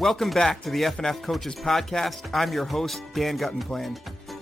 Welcome back to the FNF Coaches Podcast. I'm your host, Dan Guttenplan.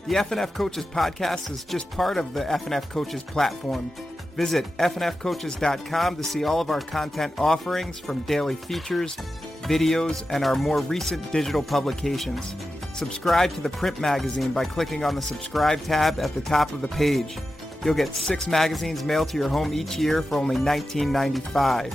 The FNF Coaches Podcast is just part of the FNF Coaches platform. Visit fnfcoaches.com to see all of our content offerings from daily features, videos, and our more recent digital publications. Subscribe to the print magazine by clicking on the subscribe tab at the top of the page. You'll get six magazines mailed to your home each year for only $19.95.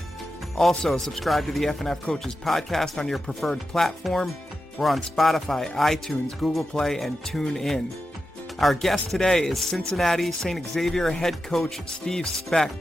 Also, subscribe to the FNF Coaches podcast on your preferred platform. We're on Spotify, iTunes, Google Play, and TuneIn. Our guest today is Cincinnati St. Xavier head coach Steve Specht.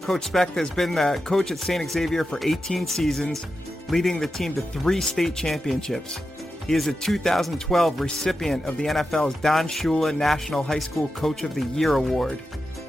Coach Specht has been the coach at St. Xavier for 18 seasons, leading the team to three state championships. He is a 2012 recipient of the NFL's Don Shula National High School Coach of the Year Award.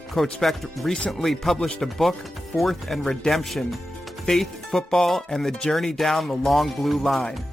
Coach Specht recently published a book, Fourth and Redemption, Faith, Football, and the Journey Down the Long Blue Line.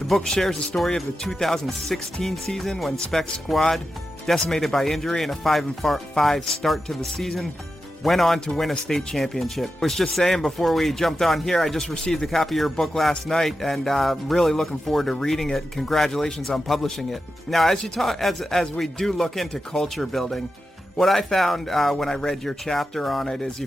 The book shares the story of the 2016 season when Specht's squad, decimated by injury and a 5 and 5 start to the season, went on to win a state championship. I was just saying before we jumped on here, I just received a copy of your book last night and uh, really looking forward to reading it. Congratulations on publishing it. Now, as you talk, as as we do look into culture building, what I found uh, when I read your chapter on it is you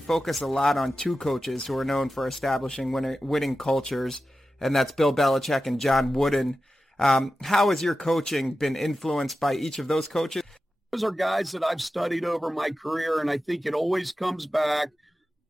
focus a lot on two coaches who are known for establishing winner, winning cultures, and that's Bill Belichick and John Wooden. Um, how has your coaching been influenced by each of those coaches? Those are guys that I've studied over my career, and I think it always comes back.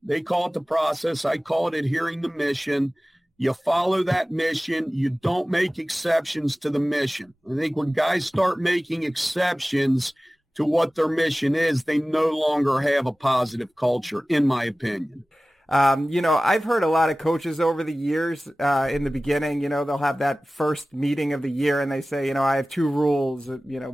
They call it the process. I call it adhering the mission. You follow that mission. You don't make exceptions to the mission. I think when guys start making exceptions – to what their mission is, they no longer have a positive culture, in my opinion. Um, you know, I've heard a lot of coaches over the years uh, in the beginning, you know, they'll have that first meeting of the year and they say, you know, I have two rules, you know,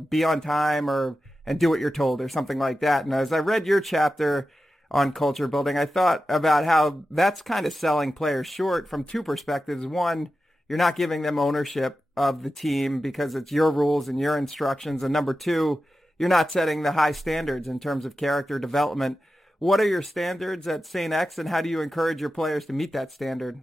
be on time or and do what you're told or something like that. And as I read your chapter on culture building, I thought about how that's kind of selling players short from two perspectives. One, you're not giving them ownership of the team because it's your rules and your instructions. And number two, you're not setting the high standards in terms of character development. What are your standards at St. X and how do you encourage your players to meet that standard?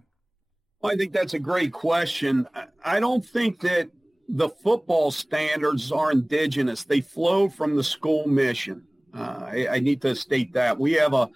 Well, I think that's a great question. I don't think that the football standards are indigenous. They flow from the school mission. Uh, I, I, need to state that. We have a,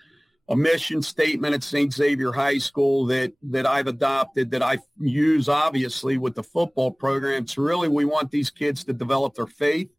a mission statement at St. Xavier High School that, that I've adopted that I use obviously with the football program. So really we want these kids to develop their faith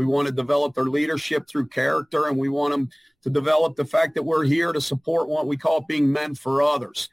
we want to develop their leadership through character, and we want them to develop the fact that we're here to support what we call being men for others.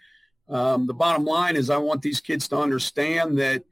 Um, the bottom line is I want these kids to understand that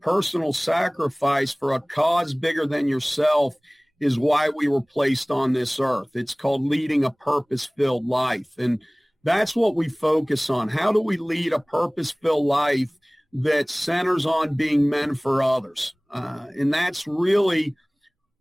personal sacrifice for a cause bigger than yourself is why we were placed on this earth. It's called leading a purpose-filled life. And that's what we focus on. How do we lead a purpose-filled life that centers on being men for others? Uh, and that's really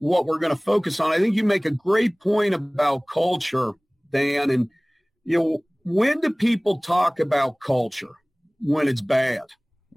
what we're going to focus on. I think you make a great point about culture, Dan. And, you know, when do people talk about culture? When it's bad.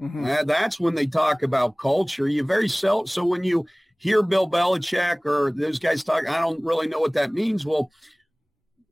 Mm-hmm. Uh, that's when they talk about culture. You very seldom. So when you hear Bill Belichick or those guys talk, I don't really know what that means. Well,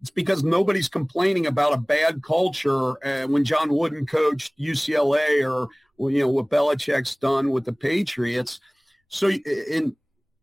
it's because nobody's complaining about a bad culture uh, when John Wooden coached UCLA or, you know, what Belichick's done with the Patriots. So in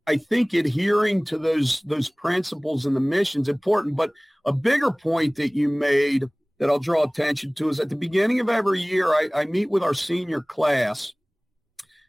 I think adhering to those those principles and the missions important. But a bigger point that you made that I'll draw attention to is at the beginning of every year, I, I meet with our senior class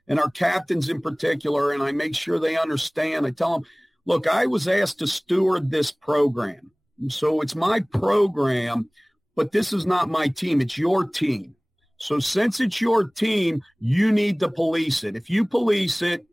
and our captains in particular, and I make sure they understand. I tell them, look, I was asked to steward this program. So it's my program, but this is not my team. It's your team. So since it's your team, you need to police it. If you police it,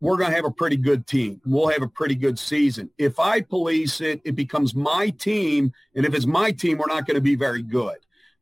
we're going to have a pretty good team. We'll have a pretty good season. If I police it, it becomes my team. And if it's my team, we're not going to be very good.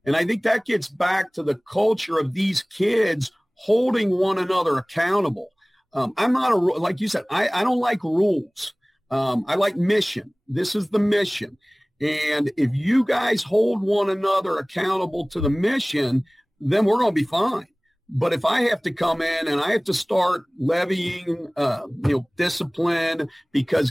And I think that gets back to the culture of these kids holding one another accountable. Um, I'm not a, like you said, I, I don't like rules. Um, I like mission. This is the mission. And if you guys hold one another accountable to the mission, then we're going to be fine. But if I have to come in and I have to start levying, uh, you know, discipline because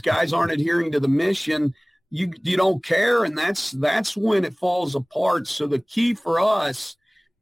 guys aren't adhering to the mission, you you don't care, and that's that's when it falls apart. So the key for us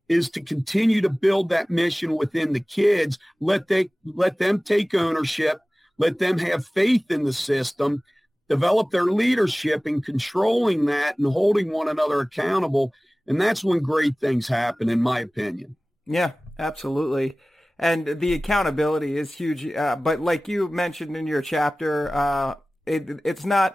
is to continue to build that mission within the kids. Let they let them take ownership. Let them have faith in the system. Develop their leadership in controlling that and holding one another accountable. And that's when great things happen, in my opinion. Yeah, absolutely. And the accountability is huge. Uh, but like you mentioned in your chapter, uh, it, it's not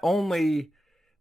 only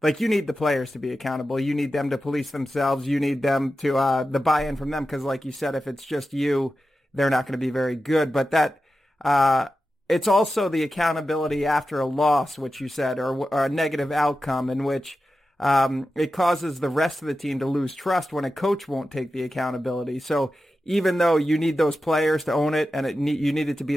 like you need the players to be accountable. You need them to police themselves. You need them to uh, the buy-in from them because, like you said, if it's just you, they're not going to be very good. But that uh, it's also the accountability after a loss, which you said, or, or a negative outcome in which um, it causes the rest of the team to lose trust when a coach won't take the accountability. So even though you need those players to own it and it need, you need it to be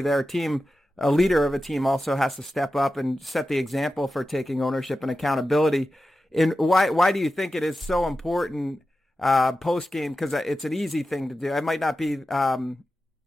their team, a leader of a team also has to step up and set the example for taking ownership and accountability. And why why do you think it is so important uh, post game? Because it's an easy thing to do. It might not be um,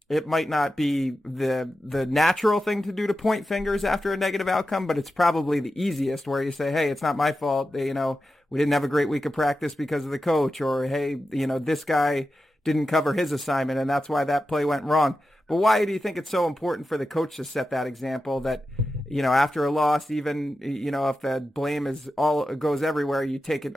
it might not be the the natural thing to do to point fingers after a negative outcome, but it's probably the easiest where you say, "Hey, it's not my fault. You know, we didn't have a great week of practice because of the coach," or "Hey, you know, this guy didn't cover his assignment and that's why that play went wrong." But why do you think it's so important for the coach to set that example that, you know, after a loss, even, you know, if the blame is all goes everywhere, you take it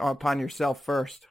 upon yourself first?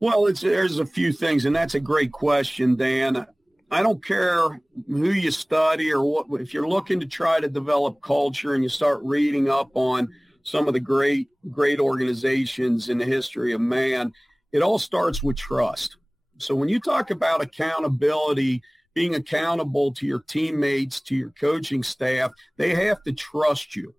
Well, there's a few things, and that's a great question, Dan. I don't care who you study or what, if you're looking to try to develop culture and you start reading up on some of the great, great organizations in the history of man, it all starts with trust. So when you talk about accountability, being accountable to your teammates, to your coaching staff, they have to trust you.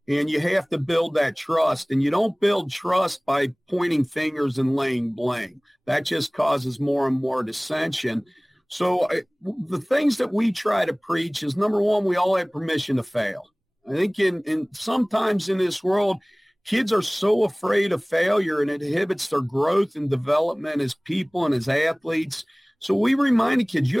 And you have to build that trust. And you don't build trust by pointing fingers and laying blame. That just causes more and more dissension. So I, the things that we try to preach is number one, we all have permission to fail. I think in, in sometimes in this world, kids are so afraid of failure and it inhibits their growth and development as people and as athletes. So we remind the kids, you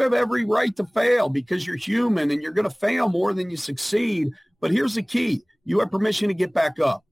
have every right to fail because you're human and you're going to fail more than you succeed. But here's the key. You have permission to get back up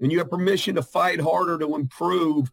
and you have permission to fight harder to improve.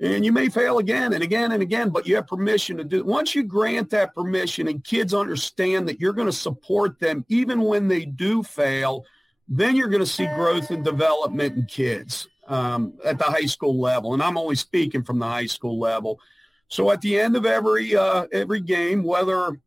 And you may fail again and again and again, but you have permission to do. Once you grant that permission and kids understand that you're going to support them even when they do fail, then you're going to see growth and development in kids um, at the high school level. And I'm only speaking from the high school level. So at the end of every uh, every game, whether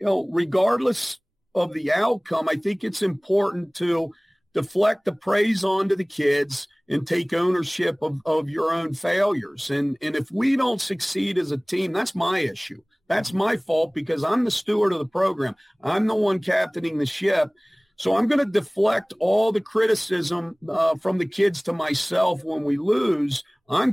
you know, regardless of the outcome, I think it's important to deflect the praise onto the kids and take ownership of, of your own failures. And and if we don't succeed as a team, that's my issue. That's my fault because I'm the steward of the program. I'm the one captaining the ship. So I'm going to deflect all the criticism uh, from the kids to myself when we lose. I'm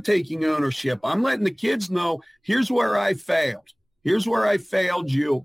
taking ownership. I'm letting the kids know, here's where I failed. Here's where I failed you.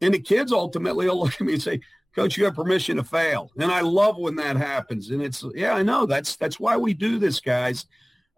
And the kids ultimately will look at me and say, Coach, you have permission to fail. And I love when that happens. And it's, yeah, I know that's, that's why we do this, guys.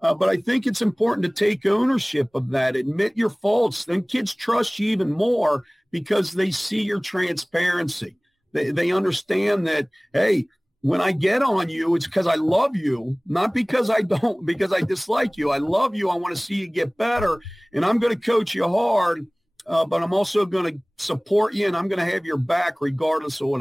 Uh, but I think it's important to take ownership of that, admit your faults. Then kids trust you even more because they see your transparency. They, they understand that, hey, when I get on you, it's because I love you, not because I don't, because I dislike you. I love you. I want to see you get better. And I'm going to coach you hard, uh, but I'm also going to support you and I'm going to have your back regardless of what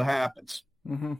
happens. Mm-hmm.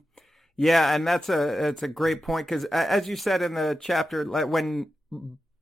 Yeah, and that's a it's a great point because as you said in the chapter, like when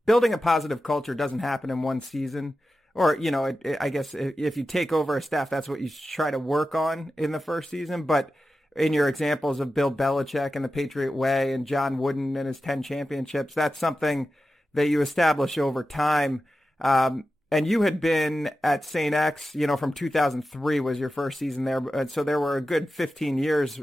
building a positive culture doesn't happen in one season, or you know, it, it, I guess if you take over a staff, that's what you try to work on in the first season. But in your examples of Bill Belichick and the Patriot Way and John Wooden and his ten championships, that's something that you establish over time. Um, and you had been at St. X, you know, from 2003 was your first season there. And So there were a good 15 years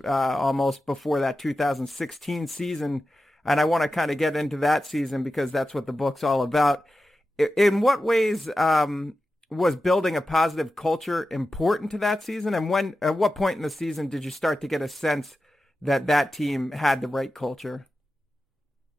uh, almost before that 2016 season. And I want to kind of get into that season because that's what the book's all about in what ways um, was building a positive culture important to that season? And when, at what point in the season did you start to get a sense that that team had the right culture?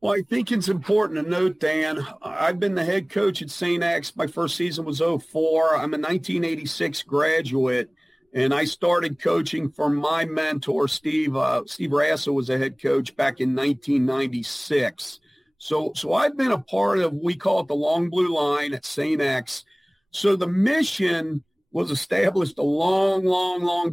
Well, I think it's important to note, Dan, I've been the head coach at St. X. My first season was 04. I'm a 1986 graduate, and I started coaching for my mentor, Steve. Uh, Steve Rasso was a head coach back in 1996. So, so I've been a part of, we call it the long blue line at St. X, So the mission was established a long, long, long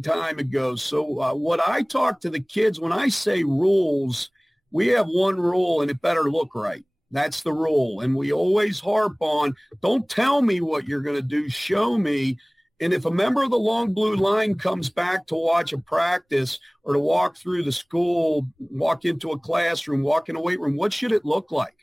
time ago. So uh, what I talk to the kids when I say rules, we have one rule and it better look right. That's the rule. And we always harp on, don't tell me what you're going to do, show me. And if a member of the long blue line comes back to watch a practice or to walk through the school, walk into a classroom, walk in a weight room, what should it look like?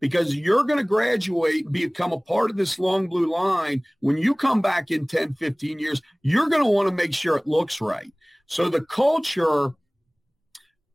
Because you're going to graduate become a part of this long blue line. When you come back in 10, 15 years, you're going to want to make sure it looks right. So the culture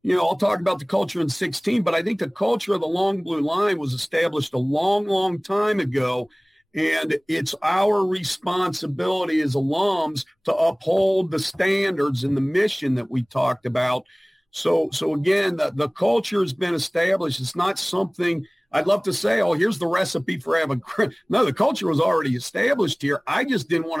you know, I'll talk about the culture in 16, but I think the culture of the long blue line was established a long, long time ago. And it's our responsibility as alums to uphold the standards and the mission that we talked about. So, so again, the, the culture has been established. It's not something I'd love to say, oh, here's the recipe for having. No, the culture was already established here. I just didn't want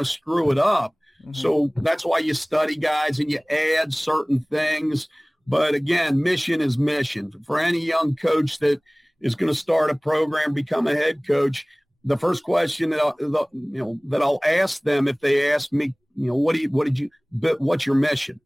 to screw it up. Mm-hmm. So that's why you study guys and you add certain things. But again, mission is mission. For any young coach that is going to start a program, become a head coach, the first question that I'll, you know that I'll ask them if they ask me, you know, what do you, what did you, but what's your mission?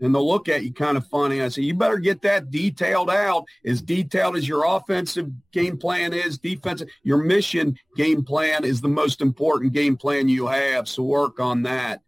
And they'll look at you kind of funny. I say, you better get that detailed out as detailed as your offensive game plan is, defensive. Your mission game plan is the most important game plan you have. So work on that.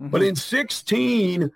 Mm-hmm. But in 16,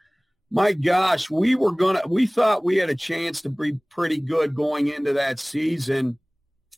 my gosh, we were to, we thought we had a chance to be pretty good going into that season.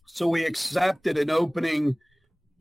So we accepted an opening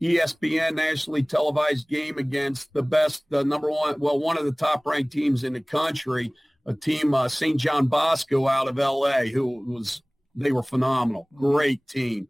ESPN nationally televised game against the best, the number one, well, one of the top ranked teams in the country, a team, uh, St. John Bosco out of LA, who was, they were phenomenal. Great team.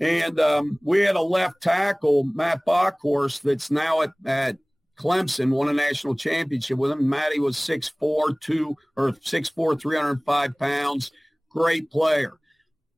And um, we had a left tackle, Matt Bockhorst, that's now at, at Clemson won a national championship with him. Matty was 6'4", 2 or 6'4", 305 pounds. Great player.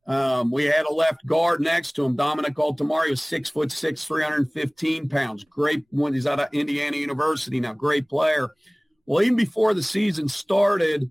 Um, we had a left guard next to him, Dominic Altamari, was six foot six, 315 pounds. Great when he's out of Indiana University now. Great player. Well, even before the season started,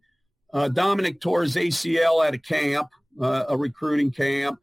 uh, Dominic tore his ACL at a camp, uh, a recruiting camp.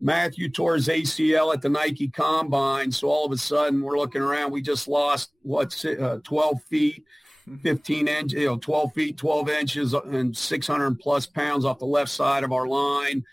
Matthew tore his ACL at the Nike Combine. So all of a sudden we're looking around. We just lost, what, uh, 12 feet, mm-hmm. 15 inches, you know, 12 feet, 12 inches and 600 plus pounds off the left side of our line.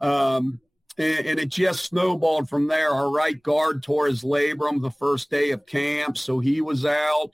Um, and, and, it just snowballed from there. Our right guard tore his labrum the first day of camp. So he was out.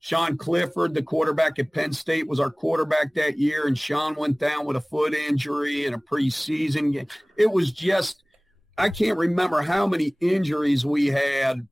Sean Clifford, the quarterback at Penn State, was our quarterback that year. And Sean went down with a foot injury in a preseason game. It was just – I can't remember how many injuries we had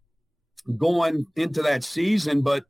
going into that season, but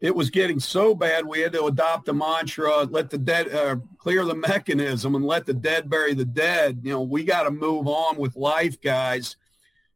it was getting so bad we had to adopt a mantra: let the dead uh, clear the mechanism and let the dead bury the dead. You know, we got to move on with life, guys.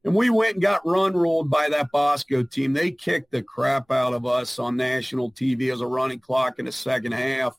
And we went and got run ruled by that Bosco team. They kicked the crap out of us on national TV as a running clock in the second half.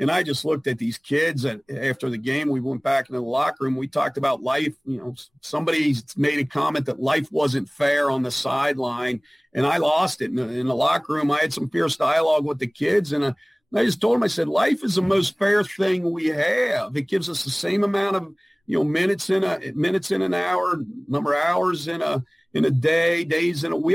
And I just looked at these kids and after the game, we went back into the locker room. We talked about life. You know, somebody made a comment that life wasn't fair on the sideline and I lost it in the, in the locker room. I had some fierce dialogue with the kids and uh, I just told them, I said, life is the most fair thing we have. It gives us the same amount of, you know, minutes in a minutes in an hour, number of hours in a, in a day, days in a, we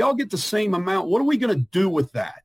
all get the same amount. What are we going to do with that?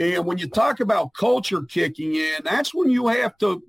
And when you talk about culture kicking in, that's when you have to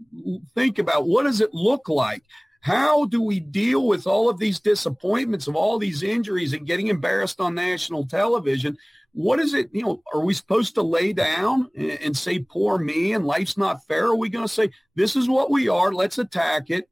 think about what does it look like? How do we deal with all of these disappointments of all these injuries and getting embarrassed on national television? What is it, you know, are we supposed to lay down and, and say, poor me and life's not fair? Are we going to say, this is what we are, let's attack it?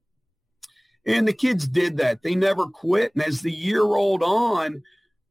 And the kids did that. They never quit. And as the year rolled on,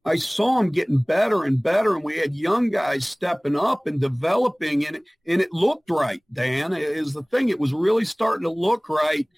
I saw him getting better and better, and we had young guys stepping up and developing, and and it looked right. Dan is the thing; it was really starting to look right.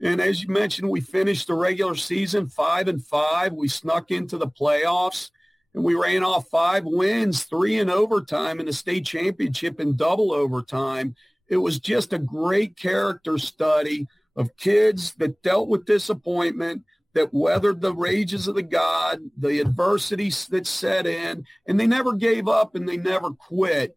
And as you mentioned, we finished the regular season five and five. We snuck into the playoffs, and we ran off five wins, three in overtime, in the state championship in double overtime. It was just a great character study of kids that dealt with disappointment that weathered the rages of the God, the adversities that set in, and they never gave up and they never quit.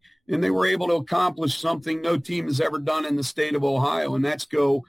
And they were able to accomplish something no team has ever done in the state of Ohio, and that's go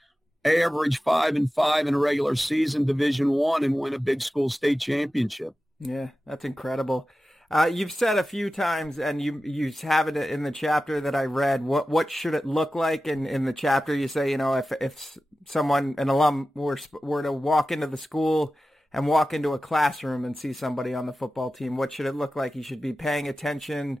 average five and five in a regular season, Division One, and win a big school state championship. Yeah, that's incredible. Uh, you've said a few times, and you you have it in the chapter that I read. What what should it look like? In in the chapter, you say, you know, if if someone an alum were were to walk into the school and walk into a classroom and see somebody on the football team, what should it look like? He should be paying attention.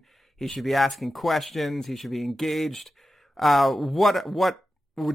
He should be asking questions. He should be engaged. Uh, what what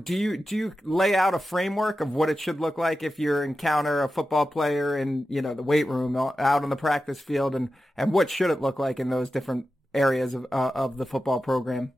do you do you lay out a framework of what it should look like if you encounter a football player in you know the weight room out on the practice field and and what should it look like in those different areas of uh, of the football program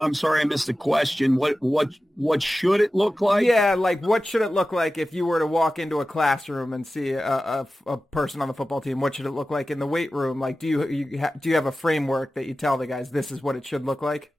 I'm sorry, I missed the question. What what what should it look like? Yeah, like what should it look like if you were to walk into a classroom and see a, a, a person on the football team? What should it look like in the weight room? Like, do you, you ha- do you have a framework that you tell the guys this is what it should look like?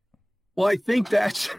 Well, I think that's,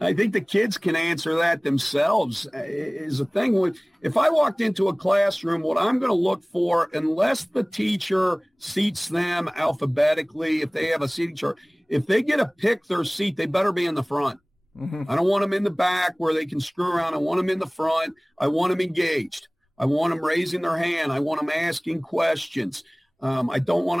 I think the kids can answer that themselves. Is the thing if I walked into a classroom, what I'm going to look for, unless the teacher seats them alphabetically, if they have a seating chart if they get to pick their seat, they better be in the front. Mm-hmm. I don't want them in the back where they can screw around. I want them in the front. I want them engaged. I want them raising their hand. I want them asking questions. Um, I don't want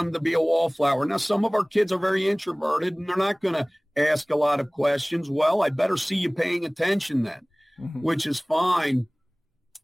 them to be a wallflower. Now, some of our kids are very introverted and they're not going to ask a lot of questions. Well, I better see you paying attention then, mm-hmm. which is fine.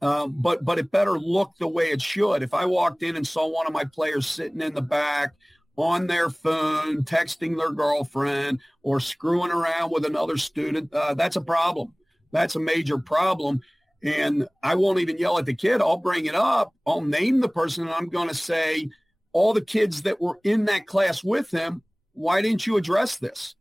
Um, but but it better look the way it should. If I walked in and saw one of my players sitting in the back on their phone, texting their girlfriend, or screwing around with another student, uh, that's a problem. That's a major problem. And I won't even yell at the kid. I'll bring it up. I'll name the person and I'm going to say, all the kids that were in that class with him, why didn't you address this?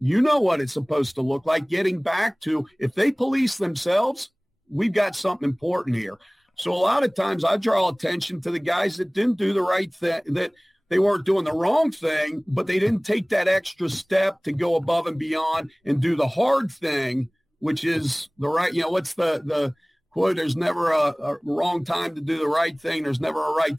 You know what it's supposed to look like. Getting back to if they police themselves, we've got something important here. So a lot of times I draw attention to the guys that didn't do the right thing, that they weren't doing the wrong thing, but they didn't take that extra step to go above and beyond and do the hard thing, which is the right, you know, what's the, the quote, there's never a, a wrong time to do the right thing. There's never a right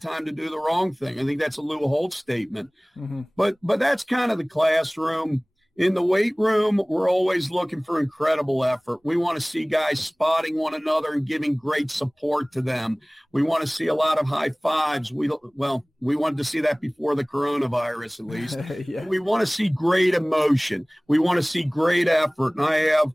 time to do the wrong thing. I think that's a Lou Holtz statement. Mm-hmm. But, but that's kind of the classroom in the weight room, we're always looking for incredible effort. We want to see guys spotting one another and giving great support to them. We want to see a lot of high fives. We well, we wanted to see that before the coronavirus, at least. yeah. We want to see great emotion. We want to see great effort. And I have,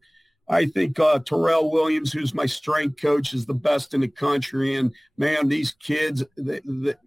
I think uh, Terrell Williams, who's my strength coach, is the best in the country. And man, these kids, they,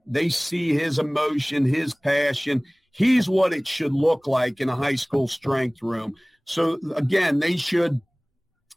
they see his emotion, his passion he's what it should look like in a high school strength room. So again, they should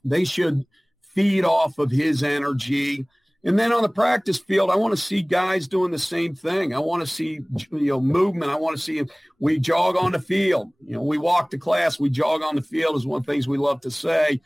they should feed off of his energy. And then on the practice field, I want to see guys doing the same thing. I want to see you know movement. I want to see we jog on the field. You know, we walk to class, we jog on the field is one of the things we love to say.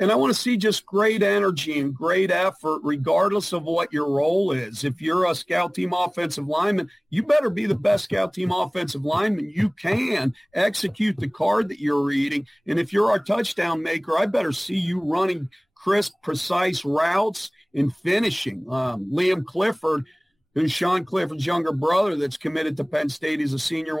And I want to see just great energy and great effort, regardless of what your role is. If you're a scout team offensive lineman, you better be the best scout team offensive lineman you can. Execute the card that you're reading. And if you're our touchdown maker, I better see you running crisp, precise routes and finishing. Um, Liam Clifford, who's Sean Clifford's younger brother that's committed to Penn State, he's a senior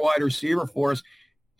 wide receiver for us.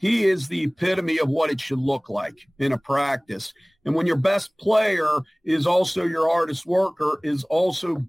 He is the epitome of what it should look like in a practice. And when your best player is also your hardest worker, is also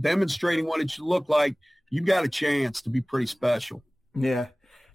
demonstrating what it should look like, you've got a chance to be pretty special. Yeah.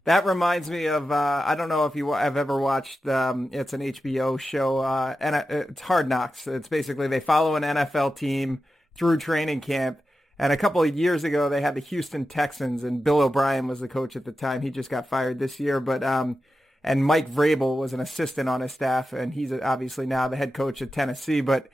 That reminds me of uh, I don't know if you have ever watched. Um, it's an HBO show, uh, and uh, it's Hard Knocks. It's basically they follow an NFL team through training camp. And a couple of years ago, they had the Houston Texans, and Bill O'Brien was the coach at the time. He just got fired this year, but um, and Mike Vrabel was an assistant on his staff, and he's obviously now the head coach at Tennessee. But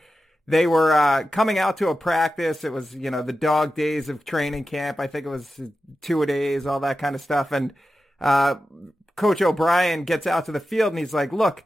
they were uh, coming out to a practice. It was you know the dog days of training camp. I think it was two a days, all that kind of stuff. And uh, Coach O'Brien gets out to the field, and he's like, "Look."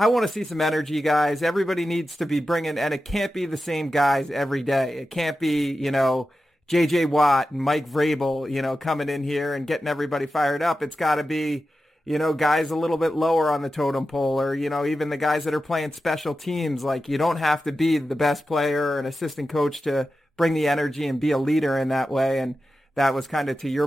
I want to see some energy, guys. Everybody needs to be bringing, and it can't be the same guys every day. It can't be, you know, J.J. Watt and Mike Vrabel, you know, coming in here and getting everybody fired up. It's got to be, you know, guys a little bit lower on the totem pole or, you know, even the guys that are playing special teams. Like you don't have to be the best player or an assistant coach to bring the energy and be a leader in that way. And that was kind of to your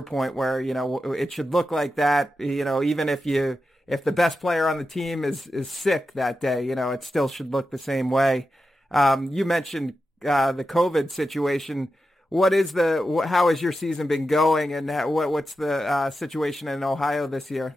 point where, you know, it should look like that, you know, even if you, if the best player on the team is, is sick that day, you know, it still should look the same way. Um, you mentioned uh, the COVID situation what is the how has your season been going, and what what's the uh, situation in Ohio this year?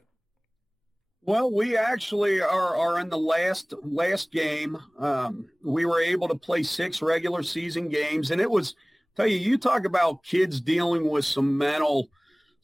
Well, we actually are, are in the last last game. Um, we were able to play six regular season games, and it was tell you, you talk about kids dealing with some mental,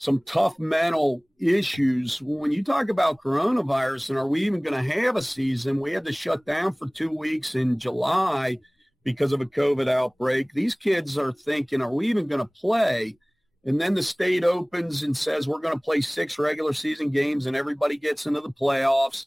some tough mental issues. When you talk about coronavirus and are we even going to have a season? We had to shut down for two weeks in July because of a COVID outbreak. These kids are thinking, are we even going to play? And then the state opens and says, we're going to play six regular season games and everybody gets into the playoffs.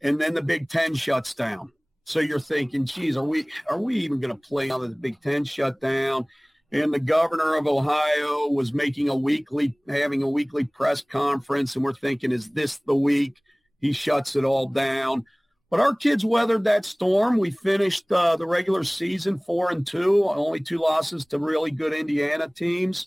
And then the Big Ten shuts down. So you're thinking, geez, are we, are we even going to play now that the Big Ten shut down? And the governor of Ohio was making a weekly, having a weekly press conference. And we're thinking, is this the week he shuts it all down? But our kids weathered that storm. We finished uh, the regular season four and two, only two losses to really good Indiana teams.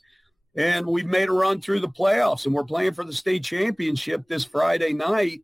And we've made a run through the playoffs and we're playing for the state championship this Friday night.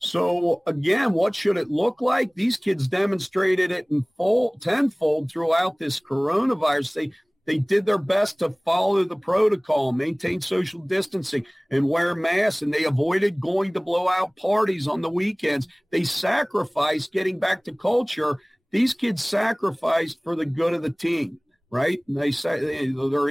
So again, what should it look like? These kids demonstrated it in full tenfold throughout this coronavirus. They they did their best to follow the protocol, maintain social distancing, and wear masks, and they avoided going to blowout parties on the weekends. They sacrificed getting back to culture. These kids sacrificed for the good of the team, right? And they say they're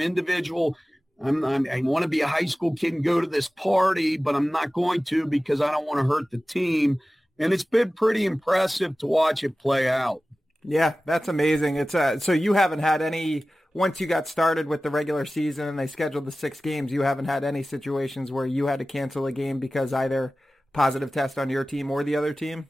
individual. I'm, I'm, i want to be a high school kid and go to this party, but I'm not going to because I don't want to hurt the team. And it's been pretty impressive to watch it play out. Yeah, that's amazing. It's uh, so you haven't had any once you got started with the regular season and they scheduled the six games, you haven't had any situations where you had to cancel a game because either positive test on your team or the other team?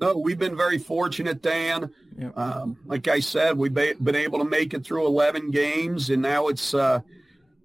No, we've been very fortunate, Dan. Yep. Um, like I said, we've been able to make it through 11 games, and now it's uh,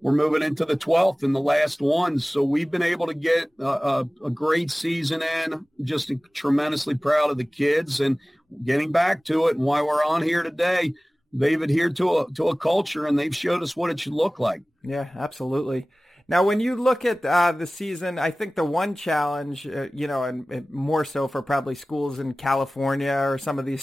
we're moving into the 12th and the last one. So we've been able to get a, a, a great season in. Just tremendously proud of the kids and getting back to it and why we're on here today they've adhered to a to a culture and they've showed us what it should look like. Yeah, absolutely. Now, when you look at uh, the season, I think the one challenge, uh, you know, and, and, more so for probably schools in California or some of these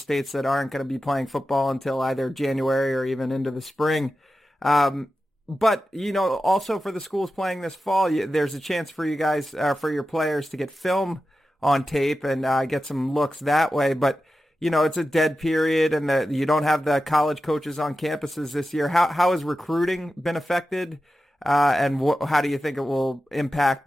states that aren't going to be playing football until either January or even into the spring. Um, but you know, also for the schools playing this fall, you, there's a chance for you guys, uh, for your players, to get film on tape and uh, get some looks that way. But you know, it's a dead period and that you don't have the college coaches on campuses this year. How, how has recruiting been affected? Uh, and wh- how do you think it will impact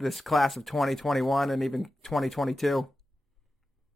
this class of 2021 and even 2022?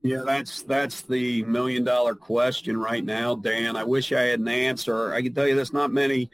Yeah, that's that's the million dollar question right now, Dan. I wish I had an answer. I can tell you this: not many,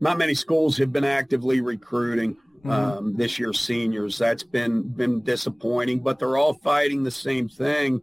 not many schools have been actively recruiting mm-hmm. um, this year's seniors. That's been been disappointing, but they're all fighting the same thing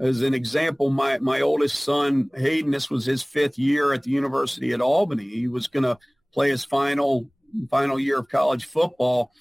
as an example, my, my oldest son, Hayden, this was his fifth year at the University at Albany. He was going to play his final final year of college football.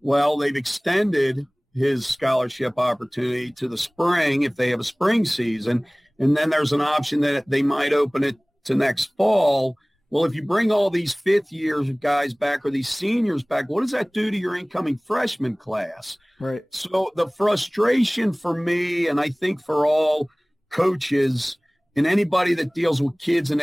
Well, they've extended his scholarship opportunity to the spring if they have a spring season. And then there's an option that they might open it to next fall. Well, if you bring all these fifth years guys back or these seniors back, what does that do to your incoming freshman class? Right. So the frustration for me, and I think for all coaches and anybody that deals with kids and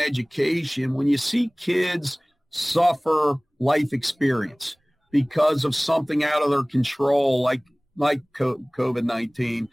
education, when you see kids suffer life experience because of something out of their control, like like COVID nineteen,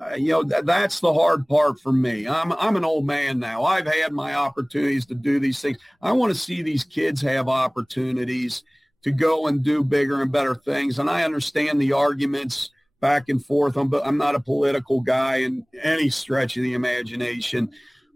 uh, you know th- that's the hard part for me. I'm I'm an old man now. I've had my opportunities to do these things. I want to see these kids have opportunities to go and do bigger and better things. And I understand the arguments back and forth. I'm, I'm not a political guy in any stretch of the imagination,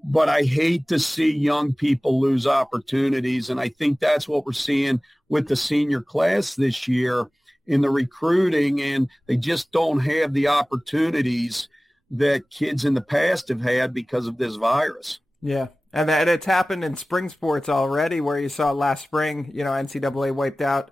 but I hate to see young people lose opportunities. And I think that's what we're seeing with the senior class this year in the recruiting. And they just don't have the opportunities that kids in the past have had because of this virus. Yeah, and that it's happened in spring sports already where you saw last spring, you know, NCAA wiped out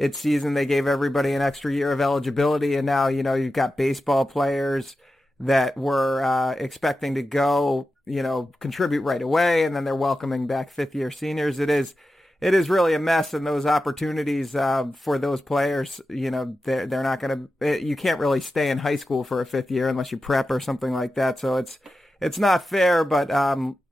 its season. They gave everybody an extra year of eligibility. And now, you know, you've got baseball players that were uh, expecting to go, you know, contribute right away. And then they're welcoming back fifth year seniors. It is, it is really a mess. And those opportunities uh, for those players, you know, they're, they're not going to, you can't really stay in high school for a fifth year unless you prep or something like that. So it's, it's not fair, but um,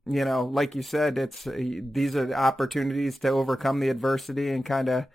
you know, like you said, it's these are opportunities to overcome the adversity and kind of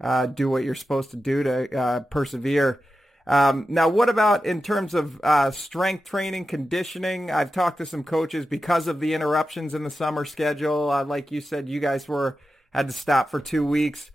uh, do what you're supposed to do to uh, persevere. Um, now, what about in terms of uh, strength training, conditioning? I've talked to some coaches because of the interruptions in the summer schedule. Uh, like you said, you guys were had to stop for two weeks.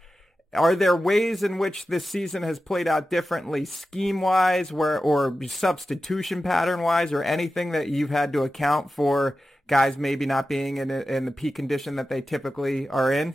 Are there ways in which this season has played out differently, scheme-wise, where or substitution pattern-wise, or anything that you've had to account for guys maybe not being in in the peak condition that they typically are in?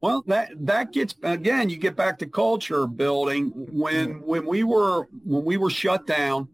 Well, that that gets again. You get back to culture building when mm-hmm. when we were when we were shut down,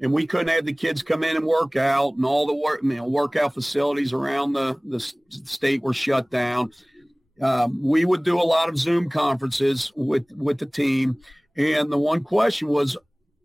and we couldn't have the kids come in and work out, and all the work you know workout facilities around the the state were shut down. Um, we would do a lot of Zoom conferences with with the team, and the one question was,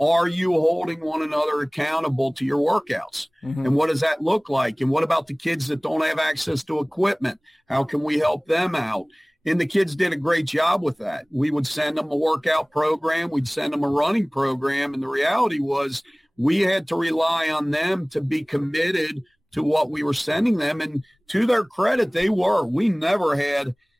are you holding one another accountable to your workouts? Mm-hmm. And what does that look like? And what about the kids that don't have access to equipment? How can we help them out? And the kids did a great job with that. We would send them a workout program. We'd send them a running program. And the reality was we had to rely on them to be committed to what we were sending them. And to their credit, they were. We never had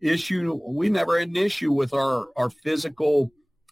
issue. We never had an issue with our, our physical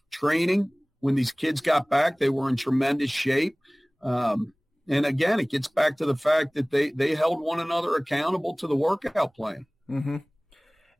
training. When these kids got back, they were in tremendous shape. Um, and again, it gets back to the fact that they, they held one another accountable to the workout plan. Mm-hmm.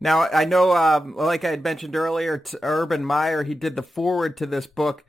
Now, I know, um, like I had mentioned earlier, Urban Meyer, he did the foreword to this book.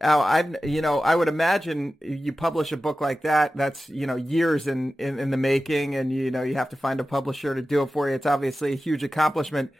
Now, I, you know, I would imagine you publish a book like that, that's, you know, years in, in, in the making and, you know, you have to find a publisher to do it for you. It's obviously a huge accomplishment.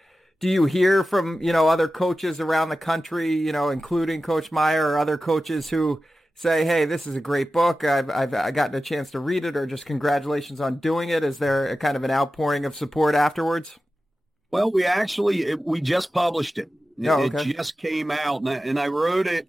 Do you hear from, you know, other coaches around the country, you know, including Coach Meyer or other coaches who say, hey, this is a great book. I've, I've, I've gotten a chance to read it or just congratulations on doing it. Is there a kind of an outpouring of support afterwards? Well, we actually we just published it. Oh, it, oh, okay. it just came out, and I, and I, wrote it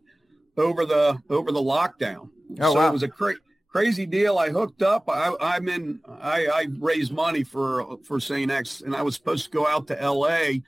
over the over the lockdown. Oh, so wow. it was a cra- crazy deal. I hooked up. I, am in. I, I raised money for for St. X, and I was supposed to go out to L.A.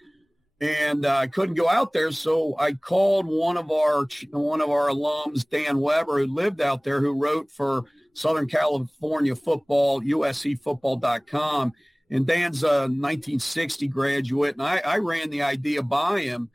And uh, I couldn't go out there, so I called one of our one of our alums, Dan Weber, who lived out there, who wrote for Southern California Football, USCFootball.com and Dan's a 1960 graduate, and I, I ran the idea by him.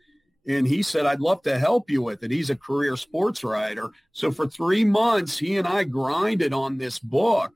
And he said, I'd love to help you with it. He's a career sports writer. So for three months, he and I grinded on this book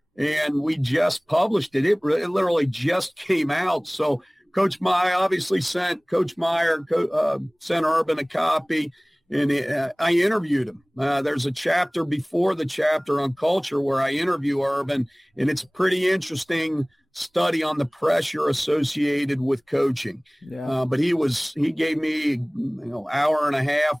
and we just published it. It, it literally just came out. So Coach Meyer obviously sent Coach Meyer, uh, sent Urban a copy and uh, I interviewed him. Uh, there's a chapter before the chapter on culture where I interview Urban and it's pretty interesting study on the pressure associated with coaching. Yeah. Uh, but he was he gave me you know hour and a half,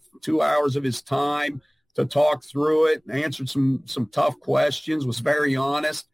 two hours of his time to talk through it, answered some some tough questions, was very honest.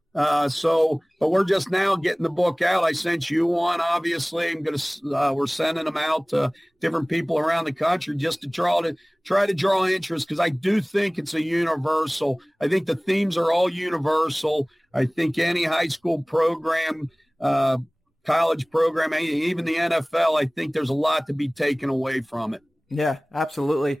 Uh, so, but we're just now getting the book out. I sent you one, obviously. I'm going to, uh, we're sending them out to different people around the country just to try to try to draw interest because I do think it's a universal. I think the themes are all universal. I think any high school program, uh, college program, even the NFL, I think there's a lot to be taken away from it. Yeah, absolutely.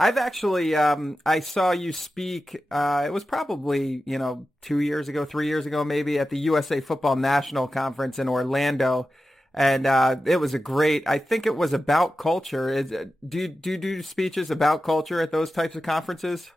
I've actually, um, I saw you speak, uh, it was probably, you know, two years ago, three years ago, maybe at the USA Football National Conference in Orlando. And uh, it was a great, I think it was about culture. Is, do, do you do speeches about culture at those types of conferences?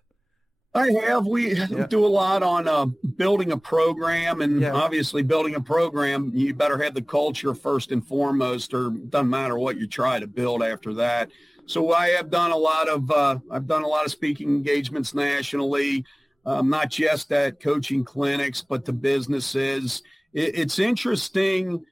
I have. We yeah. do a lot on uh, building a program, and yeah. obviously, building a program, you better have the culture first and foremost, or doesn't matter what you try to build after that. So I have done a lot of uh, I've done a lot of speaking engagements nationally, um, not just at coaching clinics, but to businesses. It, it's interesting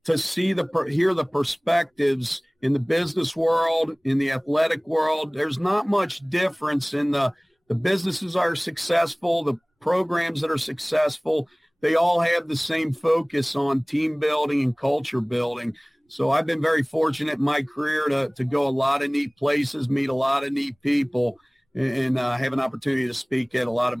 to see the hear the perspectives in the business world, in the athletic world. There's not much difference in the the businesses are successful, the programs that are successful, they all have the same focus on team building and culture building. So I've been very fortunate in my career to, to go a lot of neat places, meet a lot of neat people, and uh, have an opportunity to speak at a lot of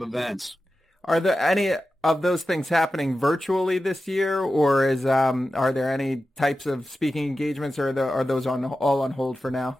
events. Are there any of those things happening virtually this year, or is um, are there any types of speaking engagements, or are, the, are those on all on hold for now?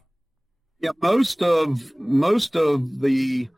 Yeah, most of most of the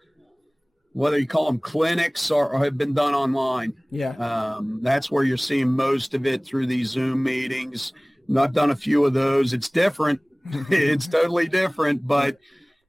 whether you call them clinics or, or have been done online. Yeah. Um, that's where you're seeing most of it through these Zoom meetings. I've done a few of those. It's different. it's totally different, but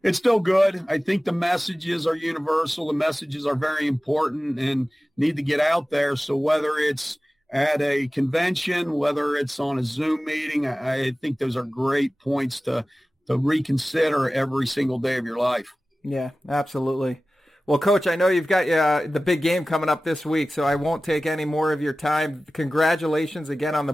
it's still good. I think the messages are universal. The messages are very important and need to get out there. So whether it's at a convention, whether it's on a Zoom meeting, I think those are great points to to reconsider every single day of your life. Yeah, absolutely. Well, Coach, I know you've got uh, the big game coming up this week, so I won't take any more of your time. Congratulations again on the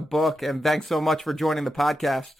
book, and thanks so much for joining the podcast.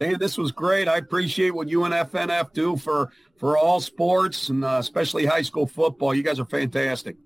Hey, this was great. I appreciate what you and FNF do for, for all sports, and uh, especially high school football. You guys are fantastic.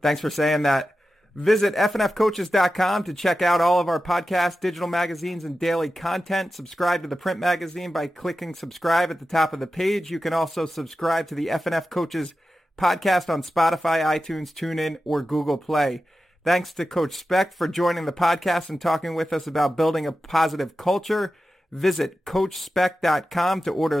Thanks for saying that. Visit fnfcoaches.com to check out all of our podcasts, digital magazines, and daily content. Subscribe to the print magazine by clicking subscribe at the top of the page. You can also subscribe to the FNF Coaches podcast on Spotify, iTunes, TuneIn, or Google Play. Thanks to Coach Specht for joining the podcast and talking with us about building a positive culture. Visit CoachSpecht.com to order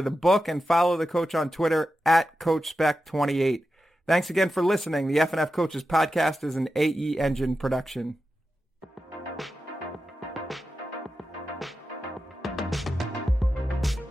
the book and follow the coach on Twitter at CoachSpecht28. Thanks again for listening. The FNF Coaches Podcast is an AE Engine production.